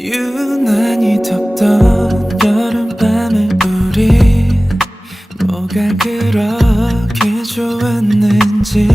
유난히 덥던 여름밤에 우리 뭐가 그렇게 좋았는지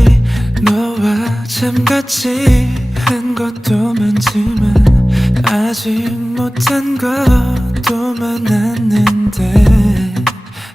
너와 잠같이 한 것도 많지만 아직 못한 것도 많았는데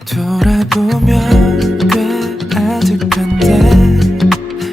돌아보면 꽤 아득한데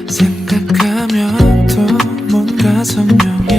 생각하면 또 뭔가 선명해.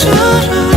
着人。